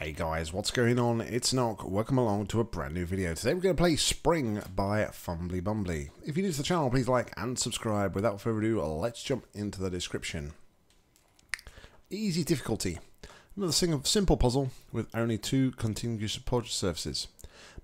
Hey guys, what's going on? It's Nock. Welcome along to a brand new video. Today we're going to play Spring by Fumbly Bumbly. If you're new to the channel, please like and subscribe. Without further ado, let's jump into the description. Easy difficulty. Another simple puzzle with only two contiguous support surfaces.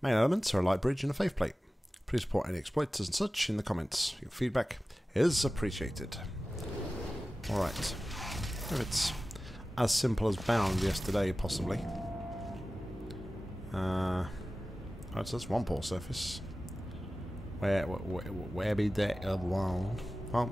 Main elements are a light bridge and a faith plate. Please report any exploits and such in the comments. Your feedback is appreciated. Alright. It's as simple as bound yesterday, possibly. Uh, oh, so that's one pore surface. Where, where, where be that one? Well,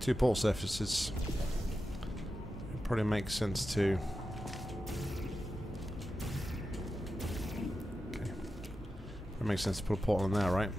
two pore surfaces. It probably makes sense to. Okay. It makes sense to put a portal in there, right?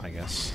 I guess.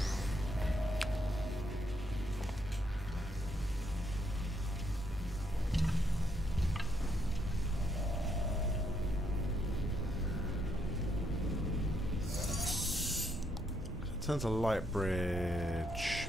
Turns the light bridge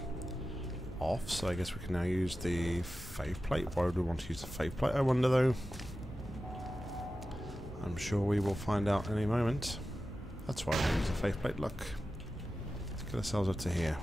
off, so I guess we can now use the faith plate. Why would we want to use the faith plate, I wonder though? I'm sure we will find out any moment. That's why we use the faith plate, look. Let's get ourselves up to here.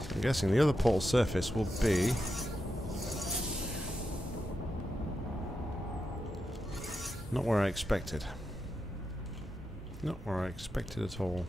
So I'm guessing the other portal surface will be... Not where I expected. Not where I expected at all.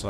So...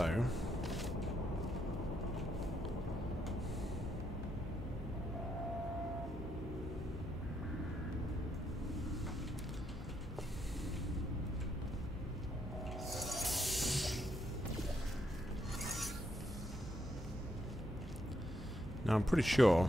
Now I'm pretty sure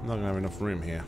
I'm not going to have enough room here.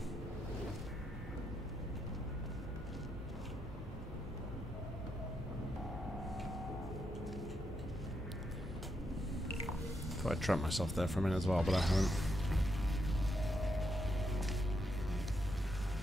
Thought I'd trap myself there for a minute as well, but I haven't.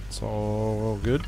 It's all good.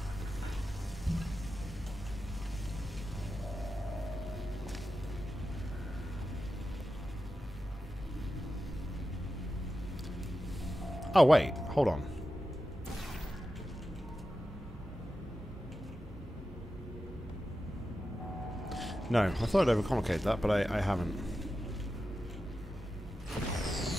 Oh, wait. Hold on. No, I thought I'd overcomplicate that, but I, I haven't.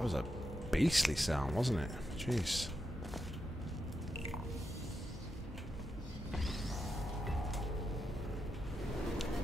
That was a beastly sound, wasn't it? Jeez.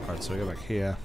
Alright, so we go back here.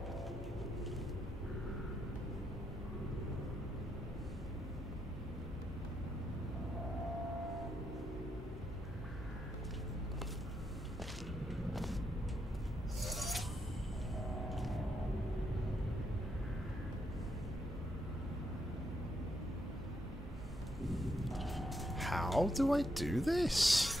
How do I do this?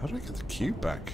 How do I get the cube back?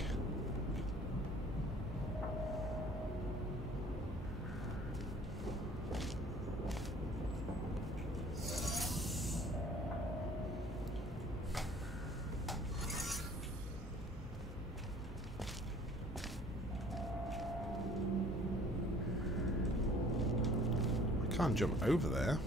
Can't jump over there.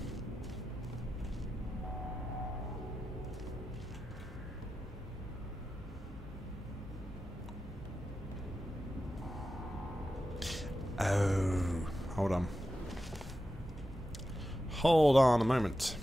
Oh, hold on. Hold on a moment.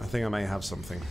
I think I may have something.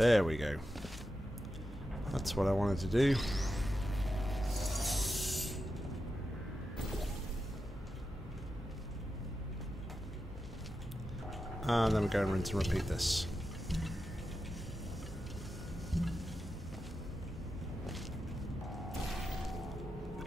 There we go. That's what I wanted to do. And then we go and rinse and repeat this.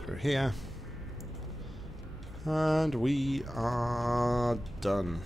Through here. And we are done.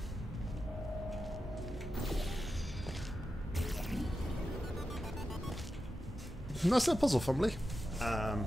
That's that puzzle, Fumbly. Um,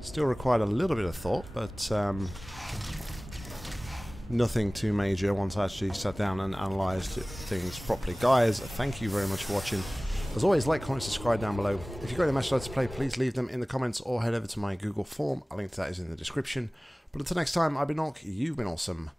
still required a little bit of thought, but um, nothing too major once I actually sat down and analysed things properly. Guys, thank you very much for watching. As always, like, comment, subscribe down below. If you've got any match to play, please leave them in the comments or head over to my Google form. A link to that is in the description. But until next time, I've been Nock, you've been awesome.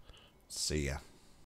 See ya.